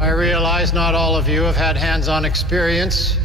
I realize not all of you have had hands on experience.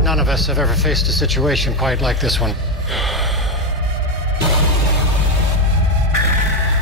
None of us have ever faced a situation quite like this one.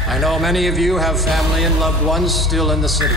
I know many of you have family and loved ones still in the city.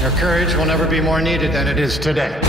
Your courage will never be more needed than it is today.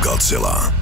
Godzilla.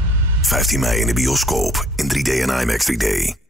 15 mei in de bioscoop in 3D en IMAX 3D.